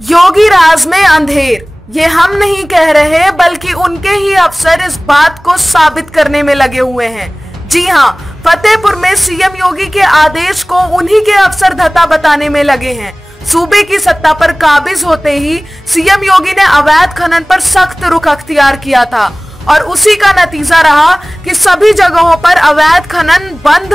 योगी राज में अंधेर। ये हम नहीं कह रहे, बल्कि उनके ही अफसर इस बात को साबित करने में लगे हुए हैं। जी हाँ फतेहपुर में सीएम योगी के आदेश को उन्हीं के अफसर धता बताने में लगे हैं। सूबे की सत्ता पर काबिज होते ही सीएम योगी ने अवैध खनन पर सख्त रुख अख्तियार किया था। और उसी का नतीजा रहा कि सभी जगहों पर अवैध खनन बंद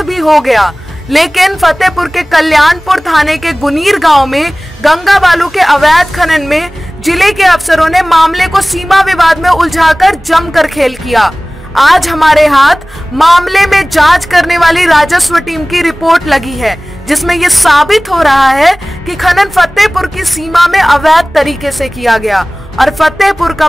भी हो गया। लेकिन फतेहपुर के कल्याणपुर थाने के गुनीर गाँव में गंगा बालू के अवैध खनन में ज़िले के अफसरों ने मामले को सीमा विवाद में उलझाकर जमकर खेल किया। आज हमारे हाथ मामले में जाँच करने वाली राजस्व टीम की रिपोर्ट लगी है, जिसमें ये साबित हो रहा है कि खनन फतेहपुर की सीमा में अवैध तरीके से किया गया और फतेहपुर का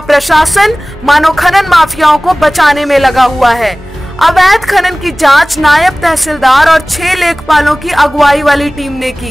प्रशासन मानो खनन माफियाओं को बचाने में लगा हुआ है। अवैध खनन की जाँच नायब तहसीलदार और छह लेखपालों की अगुवाई वाली टीम ने की।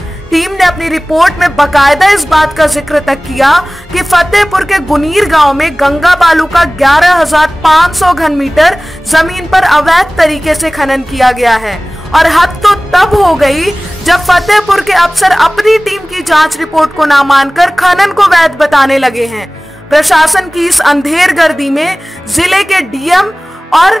टीम ने अपनी रिपोर्ट में बकायदा इस बात का ज़िक्र तक किया कि फतेहपुर के गुनीर गाँव में गंगा बालू का 11,500 घन मीटर ज़मीन पर अवैध तरीके से खनन किया गया है। और हद तो तब हो गई जब फतेहपुर के अफसर अपनी टीम की जाँच रिपोर्ट को ना मानकर खनन को वैध बताने लगे हैं। प्रशासन की इस अंधेर गर्दी में ज़िले के डीएम और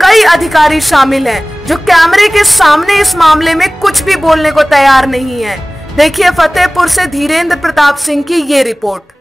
कई अधिकारी शामिल हैं, जो कैमरे के सामने इस मामले में कुछ भी बोलने को तैयार नहीं है। देखिए फतेहपुर से धीरेन्द्र प्रताप सिंह की ये रिपोर्ट।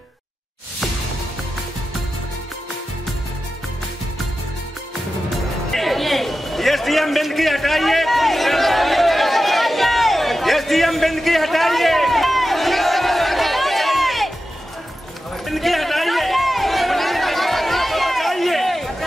एसडीएम बिंद की हटाइए। एसडीएम बिंद की हटाइए। बिंद की हटाइए।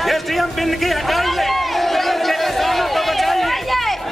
एसडीएम बिंद की हटाइए कुनीर के किसानों को बचाइए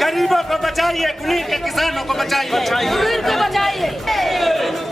गरीबों को बचाइए गुनीर के किसानों को बचाइए।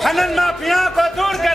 खनन माफिया को दूर करें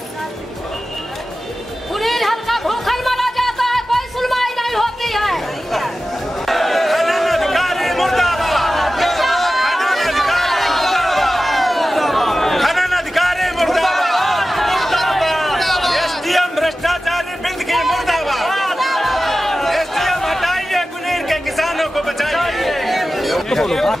बचाइए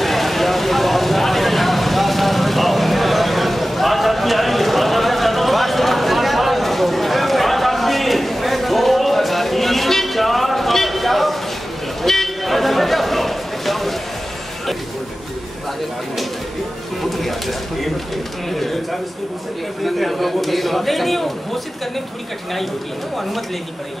नहीं नहीं घोषित करने में थोड़ी कठिनाई होगी ना वो अनुमति लेनी पड़ेगी।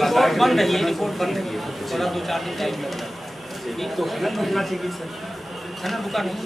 रिपोर्ट बन रही है रिपोर्ट बन रही है। थोड़ा दो चार दिन टाइम लगता है। एक तो नहीं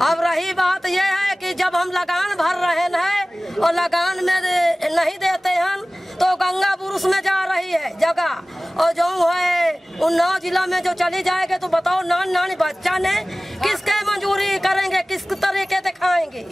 अब रही बात यह है कि जब हम लगान भर रहे हैं और लगान में नहीं देते हैं तो गंगा पुरुष उसमें जा रही है जगह। और जो है, उन्नाव जिला में जो चली जाएगी तो बताओ नान नानी बच्चा ने किसके मंजूरी करेंगे, किस तरीके दिखाएँगे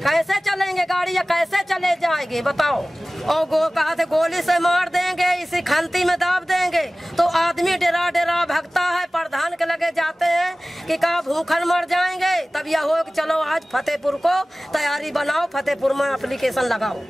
कैसे चलेंगे गाड़ी या कैसे चले जाएगी, बताओ। और गो, कहा थे, गोली से मार देंगे, इसी खंती में दाब देंगे। तो आदमी डेरा डेरा भगता है, प्रधान के लगे जाते हैं कि कहा भूखन मर जाएँगे। तब यह हो कि चलो आज फतेहपुर को तैयारी बनाओ, फतेहपुर में एप्लीकेशन लगाओ।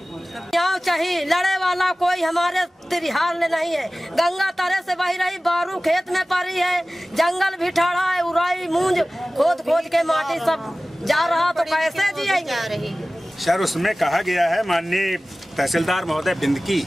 यहाँ चाहिए, लड़े वाला कोई हमारे तिहार में नहीं है। गंगा तरह से बही रही बारू खेत में पड़ी है। जंगल भी ठाड़ा है, उराई मूंज, खोद खोद के माटी सब जा रहा तो कैसे जिएँगे सर उसमें कहा गया है माननीय तहसीलदार महोदय बिंदकी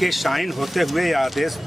के शाइन होते हुए ये आदेश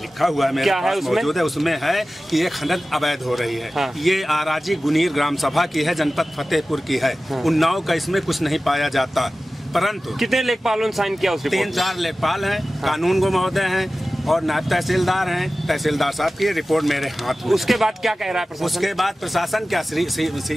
लिखा हुआ है मेरे क्या पास मौजूद है। उसमें है कि ये खनन अवैध हो रही है। हाँ। ये आराजी गुनीर ग्राम सभा की है जनपद फतेहपुर की है। हाँ। उन्नाव का इसमें कुछ नहीं पाया जाता। परंतु कितने लेखपालों ने साइन किया उस तीन चार लेखपाल हैं हाँ। कानून गो महोदय हैं और नायब तहसीलदार हैं तहसीलदार साहब की रिपोर्ट मेरे हाथ में उसके बाद क्या कह रहा है प्रशासन? उसके बाद प्रशासन क्या श्री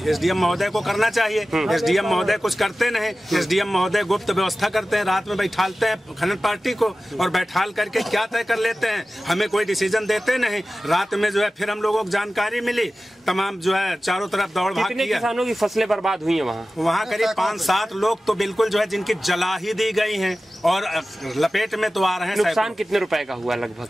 एसडीएम महोदय को करना चाहिए? एसडीएम महोदय कुछ करते नहीं एसडीएम महोदय गुप्त व्यवस्था करते हैं रात में बैठालते हैं खनन पार्टी को और बैठाल करके क्या तय कर लेते हैं? हमें कोई डिसीज़न देते नहीं। रात में जो है फिर हम लोगों को जानकारी मिली तमाम जो है चारों तरफ़ दौड़ भाग किया। किसानों की फ़सलें बर्बाद हुई है वहाँ? वहाँ करीब पाँच सात लोग तो बिल्कुल जो है जिनकी जला ही दी गई है और लपेट में तो आ रहे हैं नुकसान कितने रुपए का हुआ लगभग।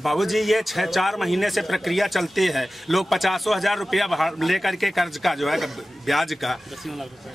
बाबूजी ये छह चार महीने से प्रक्रिया चलती है। लोग पचासों हज़ार रुपया लेकर के कर्ज का जो है ब्याज का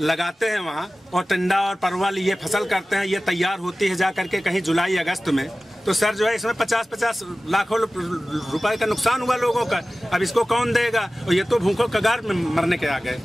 लगाते हैं वहाँ। और टिंडा और परवल ये फ़सल करते हैं ये तैयार होती है जा करके कहीं जुलाई अगस्त में। तो सर जो है इसमें पचास पचास लाखों रुप- रुपए का नुकसान हुआ लोगों का। अब इसको कौन देगा? और ये तो भूखों कगार में मरने के आ गए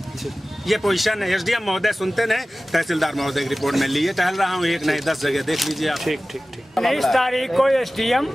ये पोजीशन है एसडीएम महोदय सुनते नहीं तहसीलदार महोदय की रिपोर्ट में लिए। टहल रहा हूँ, एक नहीं, दस जगह देख लीजिए आप। ठीक ठीक ठीक। उन्नीस तारीख को एस डी एम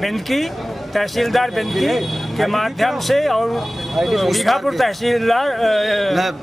बिंदकी तहसीलदार बिंदकी के माध्यम से और बीघापुर तहसीलदार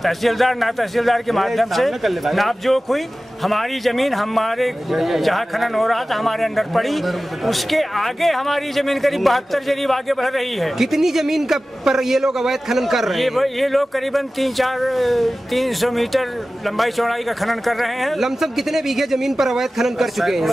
तहसीलदार ना तहसीलदार के माध्यम से नापजोक हुई। हमारी ज़मीन हमारे जहाँ खनन हो रहा था हमारे अंडर पड़ी। उसके आगे हमारी ज़मीन करीब बहत्तर जरीब आगे बढ़ रही है। कितनी ज़मीन का पर ये लोग अवैध खनन कर रहे ये हैं? ये लोग करीबन तीन चार तीन सौ मीटर लंबाई चौड़ाई का खनन कर रहे हैं। लमसम कितने बीघे ज़मीन पर अवैध खनन कर चुके हैं?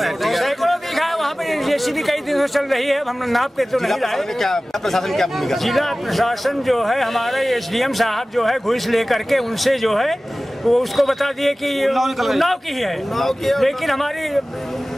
पे जेसीबी कई दिनों से चल रही है हम नाप के तो नहीं लाए। क्या प्रशासन क्या भूमिका? जिला प्रशासन जो है हमारे एसडीएम साहब जो है घुस लेकर के उनसे जो है वो उसको बता दिए कि ये उन्नाव की ही। है लेकिन हमारी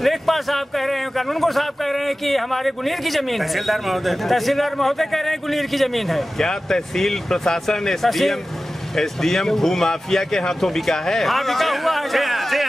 लेखपाल साहब कह रहे हैं कानून को साहब कह रहे हैं कि हमारे गुनीर की ज़मीन है। तहसीलदार महोदय। तहसीलदार महोदय कह रहे हैं गुनीर की ज़मीन है। क्या तहसील प्रशासन एसडीएम एसडीएम भू माफिया के हाथों बिका है? हाँ बिका हुआ है। हाँ हाँ।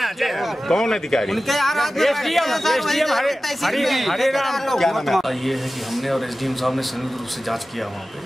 कौन अधिकारी? SDM SDM Hare Hare Hare Ram. क्या नाम है? ये है कि हमने और एसडीएम साहब ने संयुक्त रूप से जाँच किया वहाँ पे।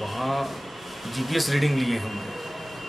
वहाँ जीपीएस रीडिंग लिए हमने।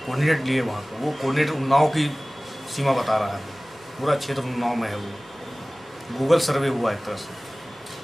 कोऑर्डिनेट लिए वहाँ का वो कोऑर्डिनेट उन्नाव की सीमा बता रहा है। पूरा क्षेत्र उन्नाव में है वो। गूगल सर्वे हुआ एक तरह से।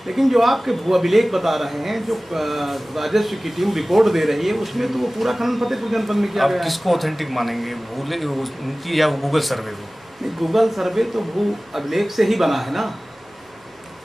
लेकिन जो आपके भू अभिलेख बता रहे हैं जो राजस्व की टीम रिपोर्ट दे रही है उसमें तो वो पूरा खनन फतेहपुर जनपद में किया आप गया किसको ऑथेंटिक मानेंगे? भूले उनकी या वो गूगल सर्वे को? गूगल सर्वे तो भू अभिलेख से ही बना है ना।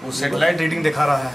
वो सेटेलाइट रीडिंग दिखा रहा है।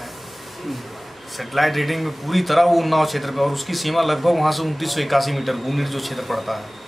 सेटेलाइट रीडिंग में पूरी तरह वो उन्नाव क्षेत्र में और उसकी सीमा लगभग वहाँ से उनतीस मीटर गुमिर जो क्षेत्र पड़ता है।